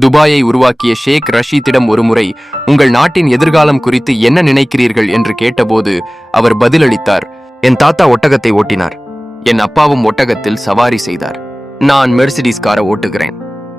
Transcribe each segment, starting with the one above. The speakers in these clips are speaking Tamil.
துபாயை உருவாக்கிய ஷேக் ரஷீத்திடம் ஒருமுறை உங்கள் நாட்டின் எதிர்காலம் குறித்து என்ன நினைக்கிறீர்கள்? என்று கேட்டபோது அவர் பதிலளித்தார் என் தாத்தா ஒட்டகத்தை ஓட்டினார். என் அப்பாவும் ஒட்டகத்தில் சவாரி செய்தார். நான் மெர்சிடிஸ் காரை ஓட்டுகிறேன்.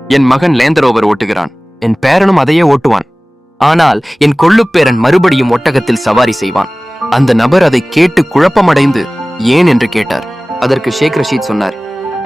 என் மகன் லேந்தரோவர் ஓட்டுகிறான். என் பேரனும் அதையே ஓட்டுவான். ஆனால் என் கொள்ளுப்பேரன் மறுபடியும் ஒட்டகத்தில் சவாரி செய்வான். அந்த நபர் அதை கேட்டு குழப்பமடைந்து ஏன்? என்று கேட்டார். அதற்கு ஷேக் ரஷீத் சொன்னார்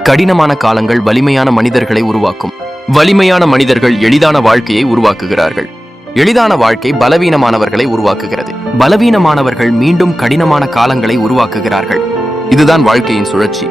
கடினமான காலங்கள் வலிமையான மனிதர்களை உருவாக்கும். வலிமையான மனிதர்கள் எளிதான வாழ்க்கையை உருவாக்குகிறார்கள். எளிதான வாழ்க்கை பலவீனமானவர்களை உருவாக்குகிறது. பலவீனமானவர்கள் மீண்டும் கடினமான காலங்களை உருவாக்குகிறார்கள். இதுதான் வாழ்க்கையின் சுழற்சி.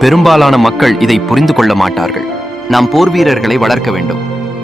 பெரும்பாலான மக்கள் இதை புரிந்து கொள்ள மாட்டார்கள். நாம் போர் வீரர்களை வளர்க்க வேண்டும்.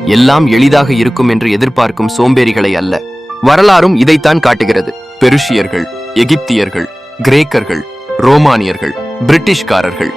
எல்லாம் எளிதாக இருக்கும் என்று எதிர்பார்க்கும் சோம்பேறிகளை அல்ல. வரலாறும் இதைத்தான் காட்டுகிறது. பெருஷியர்கள் எகிப்தியர்கள் கிரேக்கர்கள் ரோமானியர்கள் பிரிட்டிஷ்காரர்கள்.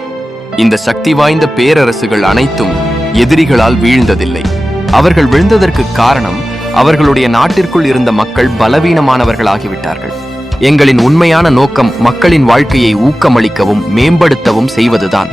இந்த சக்தி வாய்ந்த பேரரசுகள் அனைத்தும் எதிரிகளால் வீழ்ந்ததில்லை. அவர்கள் விழுந்ததற்கு காரணம் அவர்களுடைய நாட்டிற்குள் இருந்த மக்கள் பலவீனமானவர்களாகிவிட்டார்கள். எங்களின் உண்மையான நோக்கம் மக்களின் வாழ்க்கையை ஊக்கமளிக்கவும் மேம்படுத்தவும் செய்வதுதான்.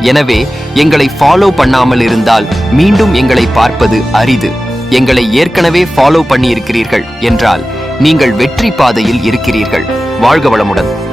எனவே எங்களை ஃபாலோ பண்ணாமல் இருந்தால் மீண்டும் எங்களை பார்ப்பது அரிது. எங்களை ஏற்கனவே ஃபாலோ பண்ணி இருக்கிறீர்கள் என்றால் நீங்கள் வெற்றி பாதையில் இருக்கிறீர்கள். வாழ்க வளமுடன்.